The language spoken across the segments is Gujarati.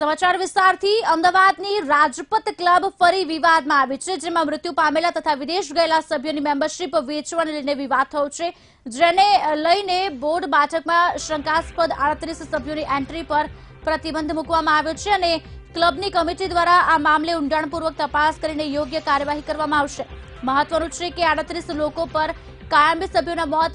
સમાચાર વિસ્તારથી અમદાવાદની રાજપત ક્લબ ફરી વિવાદમાં આવી છે, જેમાં મૃત્યુ પામેલા તથા વિદેશ ગયેલા સભ્યોની મેમ્બરશીપ વેચવાને લઈને વિવાદ થયો છે, જેને લઈને બોર્ડ બેઠકમાં શંકાસ્પદ આડત્રીસ સભ્યોની એન્ટ્રી પર પ્રતિબંધ મૂકવામાં આવ્યો છે અને ક્લબની કમિટી દ્વારા આ મામલે ઊંડાણપૂર્વક તપાસ કરીને યોગ્ય કાર્યવાહી કરવામાં આવશે. મહત્વનું છે કે આડત્રીસ લોકો પર કાયમી સભ્યોના મોત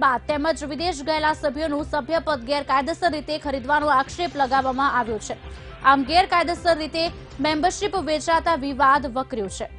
બાદ તેમજ વિદેશ ગયેલા સભ્યોનું સભ્યપદ ગેરકાયદેસર રીતે ખરીદવાનો આક્ષેપ લગાવવામાં આવ્યો છે. આમ ગેરકાયદેસર રીતે મેમ્બરશીપ વેચાતા વિવાદ વકર્યો છે.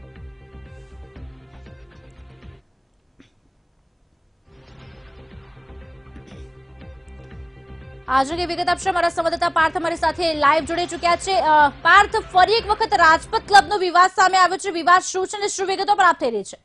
આજે કે વિગત આપશે અમારા સંવાદદાતા પાર્થ અમારી સાથે લાઈવ જોડી ચુક્યા છે. પાર્થ, ફરી એક વખત રાજપત ક્લબનો વિવાદ સામે આવ્યો છે. વિવાદ શું છે અને શું વિગતો પ્રાપ્ત થઈ રહી છે?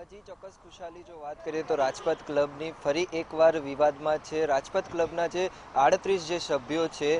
હજી ચોક્કસ ખુશાલી જો વાત કરીએ તો રાજપથ ક્લબની ફરી એકવાર વિવાદમાં છે. રાજપથ ક્લબના જે આડત્રીસ જે સભ્યો છે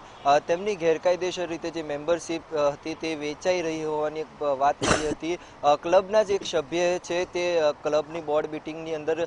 તેમની ગેરકાયદેસર રીતે જે મેમ્બરશીપ હતી તે વેચાઈ રહી હોવાની વાત કરી હતી. ક્લબના જે એક સભ્ય છે તે ક્લબની બોર્ડ મિટિંગની અંદર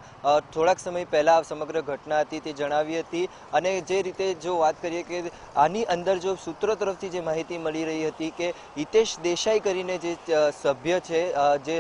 થોડાક સમય પહેલાં સમગ્ર ઘટના હતી તે જણાવી હતી. અને જે રીતે જો વાત કરીએ કે આની અંદર જો સૂત્રો તરફથી જે માહિતી મળી રહી હતી કે હિતેશ દેસાઈ કરીને જે સભ્ય છે જે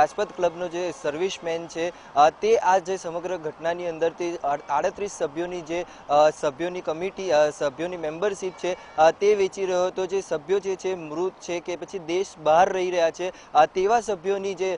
રાજપથ ક્લબનો જે સર્વિસમેન છે. તે આ જે સમગ્ર ઘટનાની અંદર તે આડત્રીસ સભ્યોની જે સભ્યોની કમિટી સભ્યોની મેમ્બરશીપ છે તે વેચી રહ્યો હતો. જે સભ્યો જે છે, મૃત છે કે પછી દેશ બહાર રહી રહ્યા છે તેવા સભ્યોની જે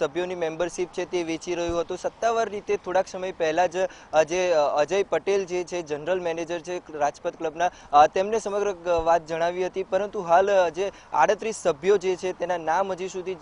સભ્યોની મેમ્બરશીપ છે તે વેચી રહ્યું હતું. સત્તાવાર રીતે થોડાક સમય પહેલા જ જે અજય પટેલ જે છે, જનરલ મેનેજર છે રાજપથ ક્લબના તેમને સમગ્ર વાત જણાવી હતી. પરંતુ હાલ જે આડત્રીસ સભ્યો જે છે તેના નામ હજી સુધી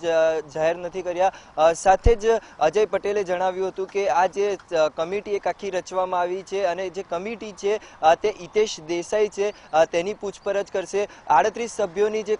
જાહેર નથી કર્યા. સાથે જ અજય પટેલે જણાવ્યું હતું કે આ જે કમિટી એક આખી રચવામાં આવી છે અને જે કમિટી છે તે હિતેશ દેસાઈ છે તેની પૂછપરછ કરશે. આડત્રીસ સભ્યોની જે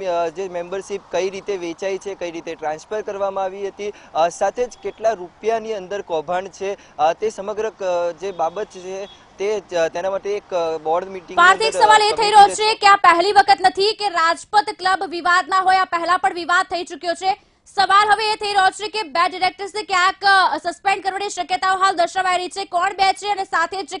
જે મેમ્બરશીપ કઈ રીતે વેચાઈ છે કઈ રીતે ટ્રાન્સફર કરવામાં આવી હતી સાથે જ કેટલા રૂપિયાની અંદર કૌભાંડ છે તે સમગ્ર જે બાબત છે તે તેના માટે એક બોર્ડ મિટિંગ પાર્થિક સવાલ એ થઈ રહ્યો છે કે આ પહેલી વખત નથી કે રાજપત ક્લબ વિવાદમાં હોય આ પહેલા પણ વિવાદ થઈ ચુક્યો છે? સવાલ હવે એ થઈ રહ્યો છે કે બે ડિરેક્ટર્સને ક્યાંક સસ્પેન્ડ કરવાની શક્યતાઓ હાલ દર્શાવાઈ રહી છે. કોણ બે છે અને સાથે જ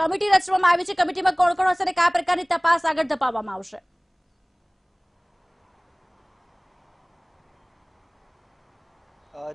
કમિટી રચવામાં આવી છે કમિટીમાં કોણ કોણ હશે અને કયા પ્રકારની તપાસ આગળ ધપાવવામાં આવશે?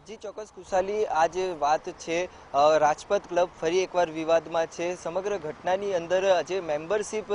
જી, ચોક્કસ કુશાલી આ જે વાત છે રાજપથ ક્લબ ફરી એકવાર વિવાદમાં છે. સમગ્ર ઘટનાની અંદર જે મેમ્બરશીપ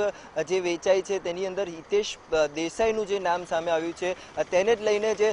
જે વેચાઈ છે તેની અંદર હિતેશ દેસાઈનું જે નામ સામે આવ્યું છે તેને જ લઈને જે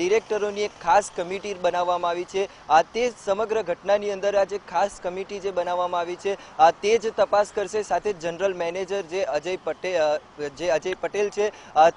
ડિરેક્ટરોની એક ખાસ કમિટી બનાવવામાં આવી છે. આ તે સમગ્ર ઘટનાની અંદર આ જે ખાસ કમિટી જે બનાવવામાં આવી છે, આ તે જ તપાસ કરશે. સાથે જનરલ મેનેજર જે અજય પટેલ જે અજય પટેલ છે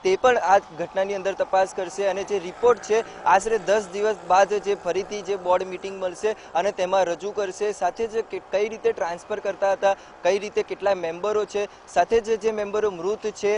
તે પણ આ ઘટનાની અંદર તપાસ કરશે. અને જે રિપોર્ટ છે, આશરે દસ દિવસ બાદ જે ફરીથી જે બોર્ડ મિટિંગ મળશે અને તેમાં રજૂ કરશે, સાથે જ કઈ રીતે ટ્રાન્સફર કરતા હતા, કઈ રીતે કેટલા મેમ્બરો છે, સાથે જ જે મેમ્બરો મૃત છે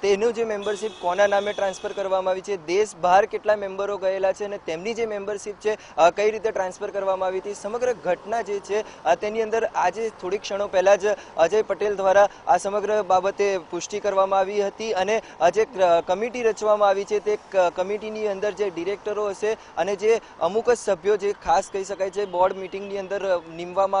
તેનું જે મેમ્બરશીપ કોના નામે ટ્રાન્સફર કરવામાં આવી છે, દેશ બહાર કેટલા મેમ્બરો ગયેલા છે અને તેમની જે મેમ્બરશીપ છે કઈ રીતે ટ્રાન્સફર કરવામાં આવી હતી, સમગ્ર ઘટના જે છે તેની અંદર આજે થોડીક ક્ષણો પહેલા જ અજય પટેલ દ્વારા આ સમગ્ર બાબતે પુષ્ટિ કરવામાં આવી હતી અને જે કમિટી રચવામાં આવી છે તે કમિટીની અંદર જે ડિરેક્ટરો હશે અને જે અમુક જ સભ્યો જે ખાસ કહી શકાય છે બોર્ડ મિટિંગની અંદર નીમવામાં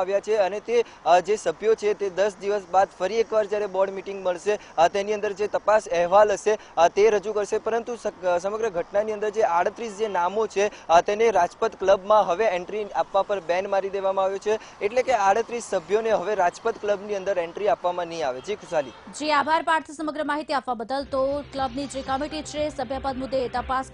આવ્યા છે અને તે જે સભ્યો છે તે દસ દિવસ બાદ ફરી એકવાર જ્યારે બોર્ડ મિટિંગ મળશે તેની અંદર જે તપાસ અહેવાલ હશે તે રજૂ કરશે. પરંતુ સમગ્ર ઘટનાની અંદર જે આડત્રીસ જે નામો છે તેને રાજપથ ક્લબમાં હવે એન્ટ્રી આપવા પર બેન મારી દેવામાં આવ્યો છે. એટલે કે આડત્રીસ સભ્યોને હવે રાજપથ ક્લબની અંદર એન્ટ્રી આપવામાં નહીં આવે. જી ખુશાલી. જી, આભાર પાર્થ સમગ્ર માહિતી આપવા બદલ. તો ક્લબની જે કમિટી છે, સભ્યપદ મુદ્દે તપાસ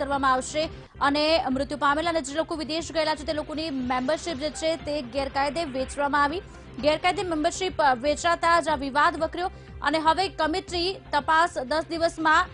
કરવામાં આવશે અને મૃત્યુ પામેલા જે લોકો વિદેશ ગયેલા છે, તે લોકોની મેમ્બરશીપ જે છે તે ગેરકાયદે વેચવામાં આવી. ગેરકાયદે મેમ્બરશીપ વેચાતા જ આ વિવાદ વકર્યો અને હવે કમિટી તપાસ દસ દિવસમાં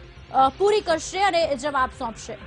પૂરી કરશે અને જવાબ સોંપશે.